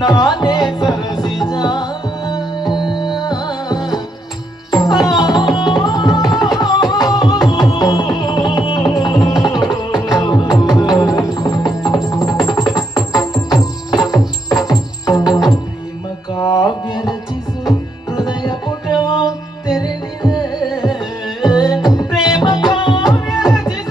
nó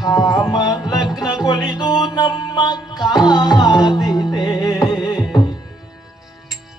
ಧಾಮ ಲಗ್ನಗೊಳಿದು ನಮ್ಮ ಕಾದಿದೆ.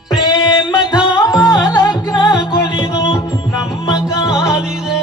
ಪ್ರೇಮ ಧಾಮ ಲಗ್ನಗೊಳಿದು ನಮ್ಮ ಕಾದಿದೆ.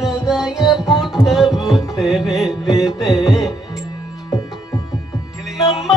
ಹೃದಯ ಪುಟ್ಟವು ತೆರೆದಿದೆ. ನಮ್ಮ